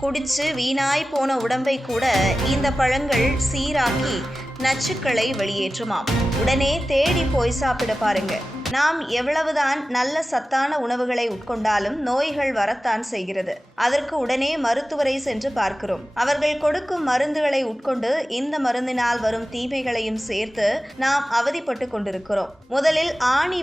குடிச்சு வீணாய் போன உடம்பை கூட இந்த பழங்கள் சீராக்கி நச்சுக்களை வெளியேற்றுமாம். உடனே தேடி போய் சாப்பிட பாருங்க. நாம் எவ்வளவுதான் நல்ல சத்தான உணவுகளை உட்கொண்டாலும் நோய்கள் வரத்தான் செய்கிறது. அதற்கு உடனே மருத்துவரை சென்று பார்க்கிறோம். அவர்கள் கொடுக்கும் மருந்துகளை உட்கொண்டு இந்த மருந்தினால் வரும் தீமைகளையும் சேர்த்து நாம் அவதிப்பட்டு கொண்டிருக்கிறோம். முதலில் ஆணி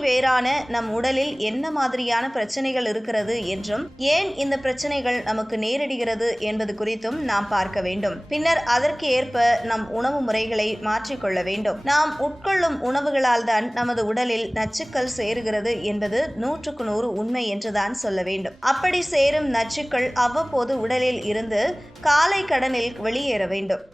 வேறான நம் உடலில் என்ன மாதிரியான பிரச்சனைகள் இருக்கிறது என்றும் ஏன் இந்த பிரச்சனைகள் நமக்கு நேரிடுகிறது என்பது குறித்தும் நாம் பார்க்க வேண்டும். பின்னர் அதற்கு ஏற்ப நம் உணவு முறைகளை மாற்றிக்கொள்ள வேண்டும். நாம் உட்கொள்ளும் உணவுகளால் தான் நமது உடலில் நச்சுக்கள் சேருகிறது என்பது நூற்றுக்கு நூறு உண்மை என்றுதான் சொல்ல வேண்டும். அப்படி சேரும் நச்சுக்கள் அவ்வப்போது உடலில் இருந்து காலை கடனில் வெளியேற வேண்டும்.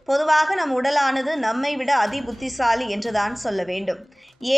பொதுவாக நம் உடலானது நம்மை விட அதி புத்திசாலி என்றுதான் சொல்ல வேண்டும்.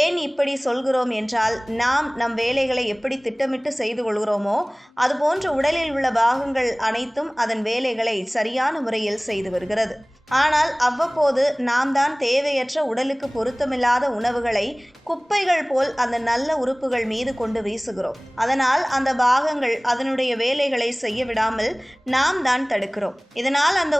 ஏன் இப்படி சொல்கிறோம் என்றால் நாம் நம் வேலைகளை எப்படி திட்டமிட்டு செய்து கொள்கிறோமோ அதுபோன்று உடலில் உள்ள பாகங்கள் அனைத்தும் அதன் வேலைகளை சரியான முறையில் செய்து வருகிறது. ஆனால் அவ்வப்போது நாம் தான் தேவையற்ற உடலுக்கு பொருத்தமில்லாத உணவுகளை குப்பைகள் போல் அந்த நல்ல உறுப்புகள் மீது கொண்டு வீசுகிறோம். அதனால் அந்த பாகங்கள் அதனுடைய வேலைகளை செய்ய விடாமல் நாம் தான் தடுக்கிறோம். இதனால் அந்த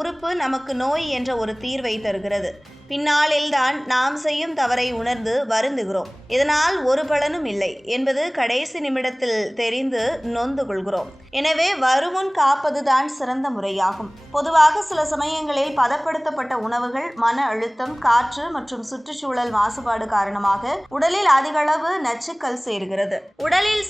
உறுப்பு நமக்கு நோய் என்ற ஒரு தீர்வை தருகிறது. பின்னாளில்தான் நாம் செய்யும் தவறை உணர்ந்து வருந்துகிறோம். இதனால் ஒரு பலனும் இல்லை என்பது கடைசி நிமிடத்தில் தெரிந்து நொந்து கொள்கிறோம். எனவே வருமுன் காப்பதுதான் சிறந்த முறையாகும். பொதுவாக சில சமயங்களில் பதப்படுத்தப்பட்ட உணவுகள் மன அழுத்தம் காற்று மற்றும் சுற்றுச்சூழல் மாசுபாடு காரணமாக உடலில் அதிகளவு நச்சுக்கள் சேர்கிறது. உடலில்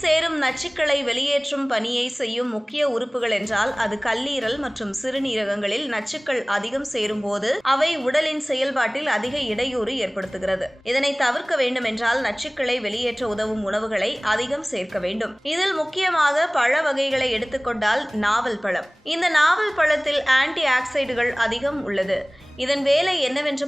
சேரும் நச்சுக்களை வெளியேற்றும் பணியை செய்யும் முக்கிய உறுப்புகள் என்றால் அது கல்லீரல் மற்றும் சிறுநீரகங்களில் நச்சுக்கள் அதிகம் சேரும் போது அவை உடலின் செயல்பாட்டில் அதிக இடையூறு ஏற்படுத்துகிறது. இதனை தவிர்க்க வேண்டும் என்றால் நச்சுக்களை வெளியேற்ற உதவும் உணவுகளை அதிகம் சேர்க்க வேண்டும். இதில் முக்கியமாக பழ வகைகளை எடுத்துக்கொண்டால் நாவல் பழம். இந்த நாவல் பழத்தில் ஆன்டி ஆக்சைடுகள் அதிகம் உள்ளது. இதன் வேலை என்னவென்று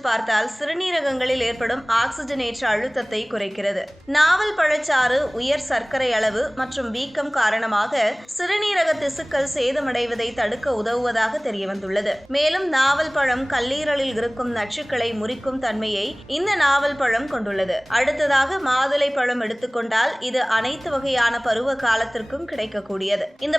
பார்த்தால் சிறுநீரகங்களில் ஏற்படும் ஆக்சிஜனேற்ற அழுத்தத்தை குறைக்கிறது. நாவல் பழச்சாறு உயர் சர்க்கரை அளவு மற்றும் வீக்கம் காரணமாக சிறுநீரக திசுக்கள் சேதமடைவதை தடுக்க உதவுவதாக தெரியவந்துள்ளது. மேலும் நாவல் பழம் கல்லீரலில் இருக்கும் நச்சுக்களை முறிக்கும் தன்மையை இந்த நாவல் பழம் கொண்டுள்ளது. அடுத்ததாக மாதுளை பழம் எடுத்துக்கொண்டால் இது அனைத்து வகையான பருவ காலத்திற்கும் கிடைக்கக்கூடியது. இந்த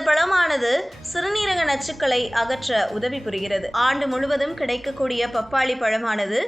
பழமானது சிறுநீரக நச்சுக்களை அகற்ற உதவி புரிகிறது. ஆண்டு முழுவதும் கிடைக்கக்கூடிய பப்பாளி பழமானது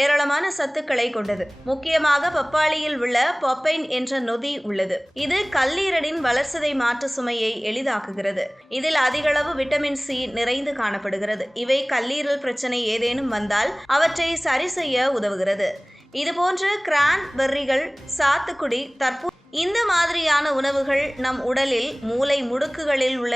ஏராளமான சத்துக்களை கொண்டது. முக்கியமாக பப்பாளியில் உள்ள பொப்பைன் என்ற நொதி உள்ளது. இது கல்லீரலின் வளர்சதை மாற்று சுமையை எளிதாக்குகிறது. இதில் அதிகளவு விட்டமின் சி நிறைந்து காணப்படுகிறது. இவை கல்லீரல் பிரச்சனை ஏதேனும் வந்தால் அவற்றை சரி செய்ய உதவுகிறது. இதுபோன்று கிரான் பெர்ரிகள் சாத்துக்குடி தற்போது இந்த மாதிரியான உணவுகள் நம் உடலில் மூளை முடுக்குகளில் உள்ள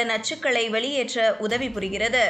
நச்சுக்களை வெளியேற்ற உதவி புரிகிறது.